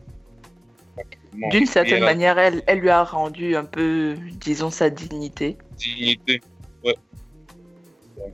D'une certaine a manière, elle, elle lui a rendu un peu, disons, sa dignité. dignité. Ouais.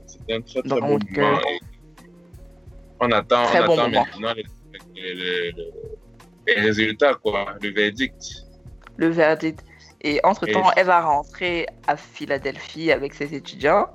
C'était un très très Donc, beau euh, moment. et On attend, on bon attend maintenant les, résultats, quoi, le verdict. Le verdict. Et entre-temps, Et- elle va rentrer à Philadelphie avec ses étudiants.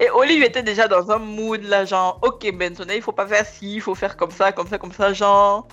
Et Olive était déjà dans un mood là, genre, ok Benson, il faut pas faire ci, il faut faire comme ça, comme ça, comme ça, genre.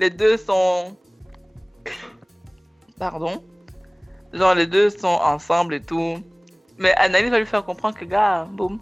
Les deux sont. Pardon? Genre, les deux sont ensemble et tout. Mais Annalise va lui faire comprendre que, gars, boum.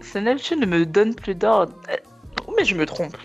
Senel, tu ne me donnes plus d'ordre. Euh, Mais je me trompe.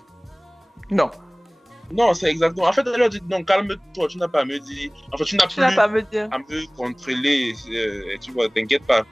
Non, Non, c'est exactement. En fait, elle leur dit non, calme-toi, tu n'as pas à me dire. Enfin, tu n'as tu plus n'as pas à me dire. à me contrôler. euh, tu vois, t'inquiète pas.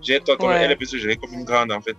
J'ai toi comme Ouais. elle peut se gérer comme une grande, en fait.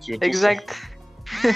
Surtout Exact.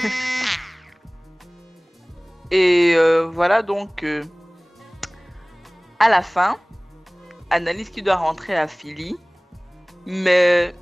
Et euh, voilà donc euh, à la fin, Annalise qui doit rentrer à Philly, mais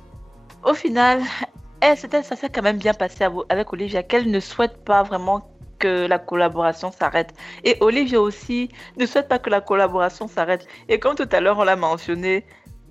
au final, c'était- ça s'est quand même bien passé avec Olivia, qu'elle ne souhaite pas vraiment que la collaboration s'arrête. Et Olivia aussi ne souhaite pas que la collaboration s'arrête. Et comme tout à l'heure on l'a mentionné,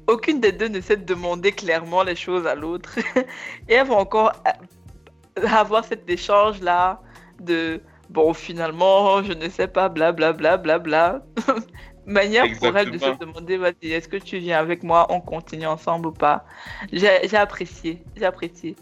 aucune des deux ne sait demander clairement les choses à l'autre. Et elles vont encore euh, avoir cet échange là de bon finalement je ne sais pas bla bla bla bla bla manière pour elle de se demander vas-y est-ce que tu viens avec moi on continue ensemble ou pas? J'ai j'ai apprécié j'ai apprécié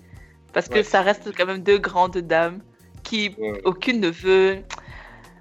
parce que ça reste quand même deux grandes dames qui Ouais. aucune ne veut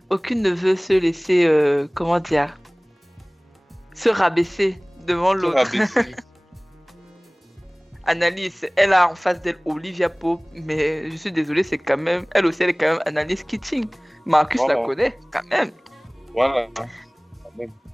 aucune ne veut se laisser euh, comment dire? Se rabaisser devant l'autre. Annalise, elle a en face d'elle Olivia Pope, mais je suis désolée, c'est quand même, elle aussi, elle est quand même Annalise Keating. Marcus la connaît, quand même. voilà.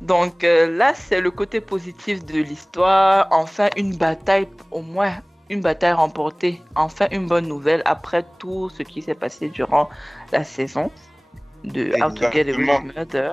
Donc euh, là, c'est le côté positif de l'histoire. Enfin, une bataille, au moins une bataille remportée. Enfin, une bonne nouvelle après tout ce qui s'est passé durant la saison de How to Get Away with Murder.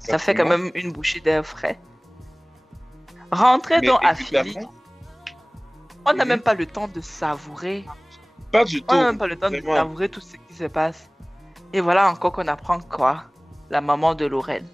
Ça fait quand même une bouchée d'air frais. Rentrer Mais donc à Philly, évidemment, on n'a Mhm. même pas le temps de savourer Pas du tout. On n'a même pas le temps de savourer tout ce qui se passe. Et voilà encore qu'on apprend quoi La maman de Lorraine.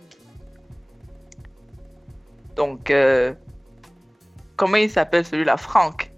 Donc, euh, comment il s'appelle celui-là? Franck.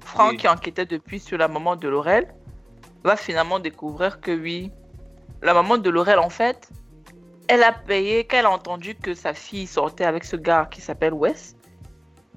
Franck Oui. qui enquêtait depuis sur la maman de Laurel va finalement découvrir que oui, la maman de Laurel, en fait, elle a payé, quand elle a entendu que sa fille sortait avec ce gars qui s'appelle Wes,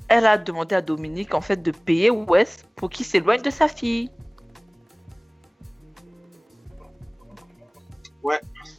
elle a demandé à Dominique, en fait, de payer Wes pour qu'il s'éloigne de sa fille.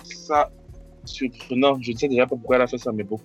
Ça, surprenant. Je ne sais déjà pas pourquoi elle a fait ça, mais bon.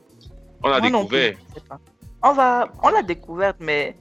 On a Moi découvert. plus, je sais pas. On va, on l'a découverte, mais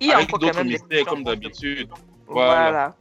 il y a Avec encore d'autres mystères, questions comme qu'on se d'habitude. Voilà. Voilà.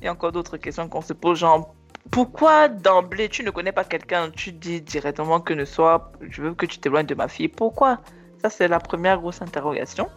Il y a encore d'autres questions qu'on se pose, genre, pourquoi d'emblée tu ne connais pas quelqu'un, tu dis directement que ne soit, je veux que tu t'éloignes de ma fille, pourquoi? Ça, c'est la première grosse interrogation.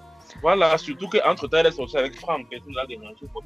Voilà, surtout qu'entre temps, elle est sortie avec Franck. Et tout l'a dérangé. quoi.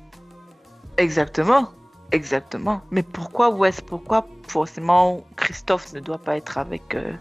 Exactement, exactement. Mais pourquoi Wes? Pourquoi forcément Christophe ne doit pas être avec. euh,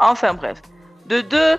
Enfin bref. De deux,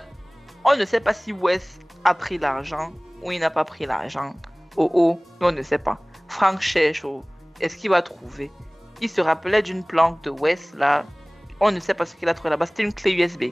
on ne sait pas si Wes a pris l'argent ou il n'a pas pris l'argent. Oh oh, on ne sait pas. Frank cherche. oh, Est-ce qu'il va trouver? Il se rappelait d'une planque de Wes là. On ne sait pas ce qu'il a trouvé là-bas. C'était une clé USB.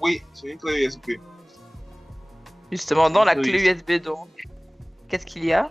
Oui, c'est une clé USB. Justement, dans la clé USB donc. Qu'est-ce qu'il y a?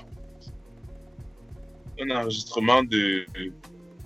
Un enregistrement de de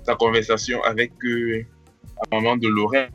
sa conversation avec euh, la maman de Laurel.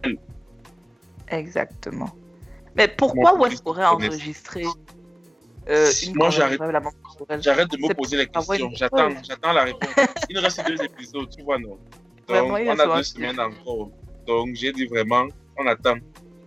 Exactement. Mais pourquoi Moi, Wes je aurait enregistré euh, une Moi, j'arrête- J'arrête de me poser la question. J'attends, j'attends la réponse. Il nous reste deux épisodes, tu vois, non? Donc, on a deux semaines encore. Donc, j'ai dit vraiment, on attend.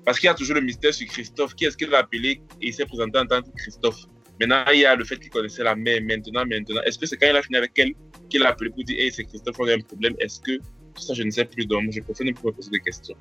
Parce qu'il y a toujours le mystère sur Christophe. Qui est-ce qu'il a appelé et il s'est présenté en tant que Christophe? Maintenant, il y a le fait qu'il connaissait la mère. Maintenant, maintenant. Est-ce que c'est quand il a fini avec elle qu'il a appelé pour dire Hey, c'est Christophe, on a un problème Est-ce que. Tout ça, je ne sais plus. Donc, je préfère ne plus me poser de questions.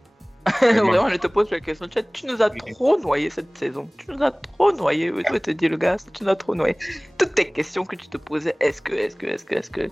Vraiment, je te pose la question. Tu, nous as trop noyé cette saison. Tu nous as trop noyé. Vais te dire, le gars, tu nous as trop noyé. Toutes tes questions que tu te posais, est-ce que, est-ce que, est-ce que, est-ce que?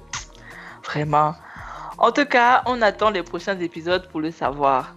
Vraiment. En tout cas, on attend les prochains épisodes pour le savoir.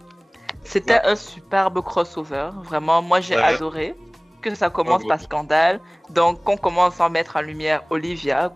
C'était un superbe crossover. Vraiment, moi, j'ai Ouais. adoré que ça commence par scandale. Donc, qu'on commence à mettre en lumière Olivia,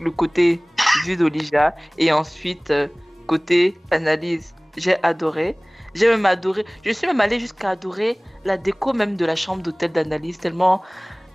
le côté vu d'Olivia, et ensuite, euh, côté analyse. J'ai adoré. J'ai même adoré. Je suis même allée jusqu'à adorer la déco même de la chambre d'hôtel d'analyse tellement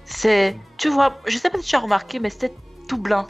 c'est. Tu vois, je sais pas si tu as remarqué, mais c'était tout blanc.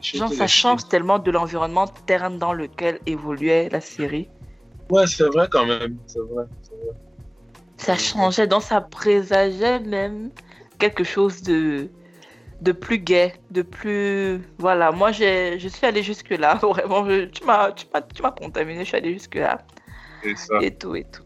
Genre, ça change tellement de l'environnement terne dans lequel évoluait la série. Ouais, c'est vrai quand même. C'est vrai. Ça changeait, donc ça présageait même quelque chose de de plus gai, de plus voilà. Moi, je suis allée jusque là. Vraiment, je- tu m'as, contaminé. Je suis allée jusque là. C'est ça. et tout et tout.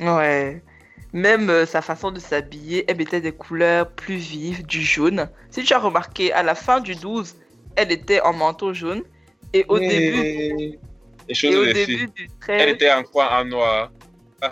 Ouais. Même euh, sa façon de s'habiller, elle mettait des couleurs plus vives, du jaune. Si tu as remarqué, à la fin du 12, elle était en manteau jaune. Et au Mais début, et au début du Elle 13, était en quoi? En noir.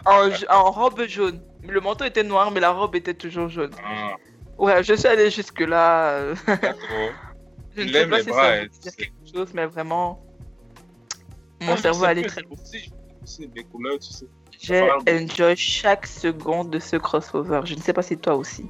en, robe jaune. Le manteau était noir, mais la robe était toujours jaune. Ah, Ouais, je suis allée jusque-là. je ne sais pas si bras, ça elle, veut dire quelque chose, mais vraiment, mon Ah, cerveau allait très être aussi, aussi des couleurs, tu sais. J'ai enjoy chaque seconde de ce crossover. Je ne sais pas si toi aussi.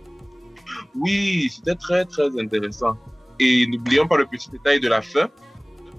Oui, c'était très très intéressant. Et n'oublions pas le petit détail de la fin.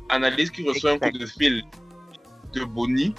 Analyse qui reçoit un coup de fil de Bonnie,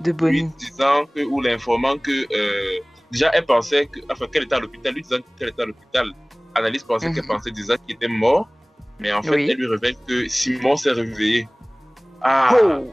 De lui Bonnie. disant que, ou l'informant que euh, déjà elle pensait que, enfin qu'elle était à l'hôpital, lui disant qu'elle était à l'hôpital. Analyse pensait Mhm. qu'elle pensait déjà qu'il était mort, mais en fait Oui. elle lui révèle que Simon s'est réveillé. Ah, Oh,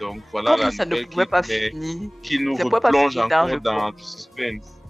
donc voilà comment la ça ne pouvait qui, pas finir qui nous Ça pouvait pas replonge finir dans encore le dans du suspense.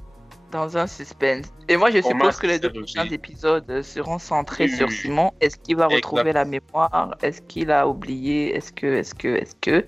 dans un suspense. Et moi, je Comment suppose que les deux prochains épisodes seront centrés Oui, sur. Simon. Est-ce qu'il va retrouver la mémoire? Est-ce qu'il a oublié? Est-ce que, est-ce que, est-ce que?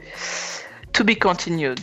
To be continued.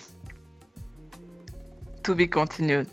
To be continued.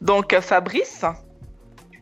Donc, euh, Fabrice,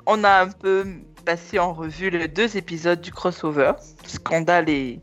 on a un peu passé en revue les deux épisodes du crossover, Scandale et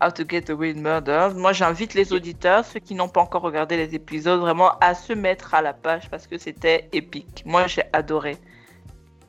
How to Get Away with Murder. Moi, j'invite les auditeurs, ceux qui n'ont pas encore regardé les épisodes, vraiment à se mettre à la page parce que c'était épique. Moi, j'ai adoré.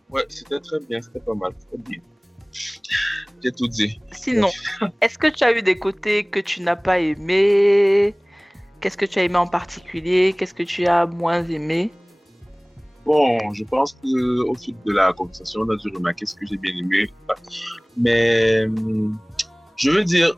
Ouais, c'était très bien, c'était pas mal, bien. J'ai tout dit. Sinon, est-ce que tu as eu des côtés que tu n'as pas aimé Qu'est-ce que tu as aimé en particulier? Qu'est-ce que tu as moins aimé? Bon, je pense que au fil de la conversation, on a dû remarquer ce que j'ai bien aimé. Mais hum, je veux dire,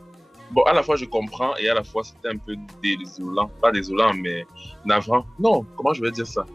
bon, à la fois je comprends et à la fois c'était un peu désolant. Pas désolant, mais navrant. Non, comment je vais dire ça?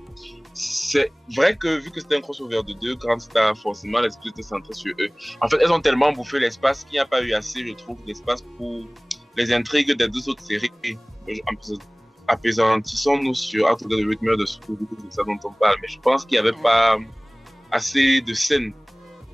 C'est vrai que vu que c'était un crossover de deux grandes stars, forcément l'esprit était centré sur eux. En fait, elles ont tellement bouffé l'espace qu'il n'y a pas eu assez, je trouve, d'espace pour les intrigues des deux autres séries. Apaisantissons-nous sur Out of the Rhythm de School, c'est ça dont on parle. Mais je pense qu'il n'y avait pas assez de scènes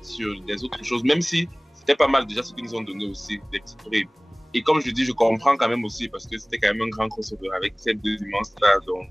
sur des autres choses, même si c'était pas mal déjà ce qu'ils nous ont donné aussi, des petits prix. Et comme je dis, je comprends quand même aussi parce que c'était quand même un grand crossover avec ces deux immenses-là. Donc,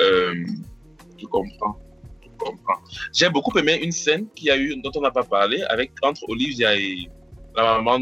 euh, je comprends. Je comprends. J'ai beaucoup aimé une scène qui a eu, dont on n'a pas parlé, avec entre Olivia et la maman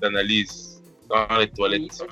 d'analyse dans les toilettes.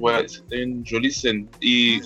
Ouais, c'était une jolie scène. Et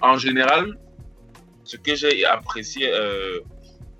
en général, ce que j'ai apprécié euh,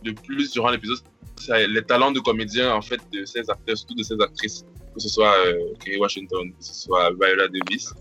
de plus durant l'épisode, c'est les talents de comédien en fait de ces acteurs, surtout de ces actrices, que ce soit euh, Kerry Washington, que ce soit Viola Davis,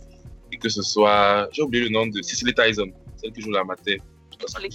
et que ce soit, j'ai oublié le nom de Cicely Tyson, celle qui joue la mater.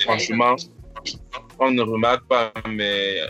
Franchement, on ne remarque pas, mais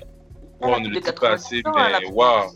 on ne le dit pas assez, mais waouh!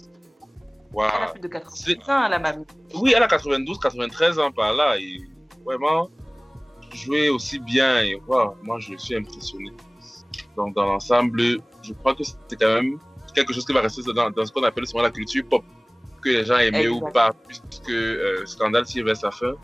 Wow. Elle a plus de 80 ans, la mamie. Oui, elle a 92, 93 ans par là. Et vraiment, jouer aussi bien. Et wow, moi, je suis impressionné. Donc, dans l'ensemble, je crois que c'est quand même quelque chose qui va rester dans, dans ce qu'on appelle souvent la culture pop, que les gens aimaient ou pas, puisque euh, Scandale tire vers sa fin.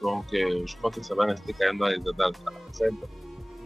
Donc, euh, je crois que ça va rester quand même dans les dans, dans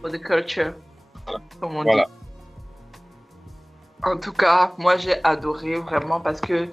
For the culture, voilà. comme on voilà. dit. En tout cas, moi j'ai adoré vraiment parce que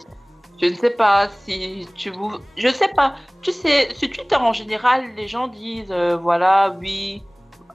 je ne sais pas si tu vous. Je ne sais pas. Tu sais, sur Twitter en général, les gens disent euh, voilà, oui,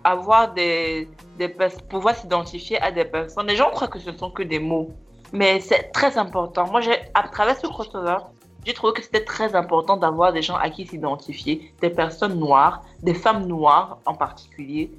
avoir des, des pouvoir s'identifier à des personnes. Les gens croient que ce ne sont que des mots. Mais c'est très important. Moi, à travers ce crossover, j'ai trouvé que c'était très important d'avoir des gens à qui s'identifier, des personnes noires, des femmes noires en particulier,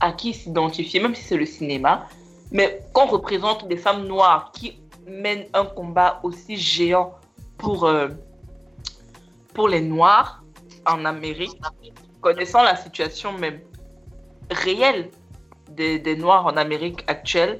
à qui s'identifier, même si c'est le cinéma. Mais qu'on représente des femmes noires qui mènent un combat aussi géant pour, euh, pour les Noirs en Amérique, connaissant la situation même réelle des, des Noirs en Amérique actuelle,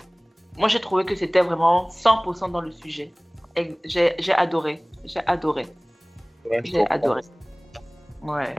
moi j'ai trouvé que c'était vraiment 100% dans le sujet. J'ai adoré, j'ai adoré. Ouais, j'ai adoré. Ouais.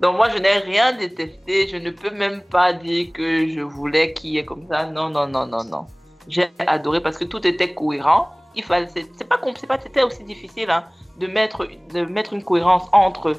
Donc moi, je n'ai rien détesté. Je ne peux même pas dire que je voulais qu'il y ait comme ça. Non, non, non, non, non. J'ai adoré parce que tout était cohérent. Il fallait, c'est pas pas, c'était aussi difficile hein, de mettre, de mettre une cohérence entre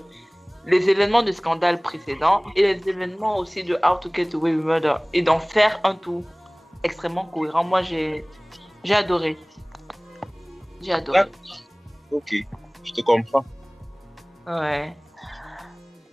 les événements de scandale précédents et les événements aussi de How to Get Away with Murder et d'en faire un tout extrêmement cohérent. Moi, j'ai, j'ai adoré. J'ai adoré. Ok, je te comprends. Ouais.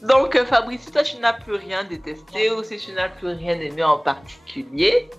Donc, euh, Fabrice, si toi tu n'as plus rien détesté ou si tu n'as plus rien aimé en particulier,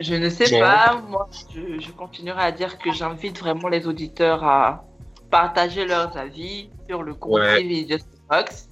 je ne sais pas. Moi, je, je, continuerai à dire que j'invite vraiment les auditeurs à partager leurs avis sur le compte ouais. Fox.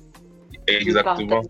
Exactement.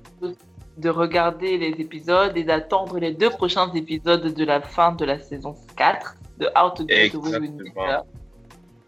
De, de, regarder les épisodes et d'attendre les deux prochains épisodes de la fin de la saison 4 de How to Get Murder.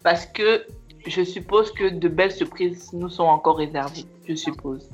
Parce que je suppose que de belles surprises nous sont encore réservées, je suppose.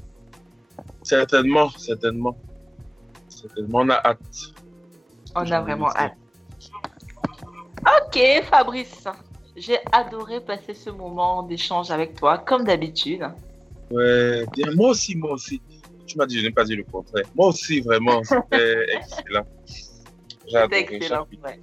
Certainement, certainement. Certainement, on a hâte. On a vraiment hâte. Ok, Fabrice. J'ai adoré passer ce moment d'échange avec toi, comme d'habitude. Ouais, bien. Moi aussi, moi aussi. Tu m'as dit, je n'ai pas dit le contraire. Moi aussi, vraiment, c'était excellent. C'était excellent, ouais.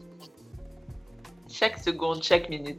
Chaque seconde, chaque minute.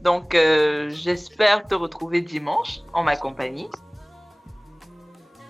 Donc, euh, j'espère te retrouver dimanche en ma compagnie.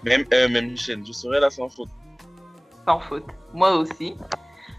Même, euh, même chaîne, je serai là sans faute. Sans faute, moi aussi.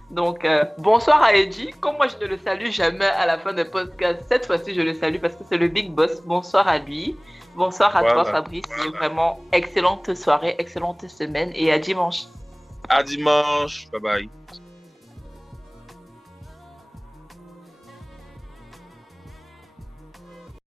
Donc, euh, bonsoir à Eddie. Comme moi, je ne le salue jamais à la fin des podcasts, cette fois-ci, je le salue parce que c'est le big boss. Bonsoir à lui. Bonsoir à Voilà. toi, Fabrice. Vraiment, excellente soirée, excellente semaine et à dimanche. À dimanche. Bye bye.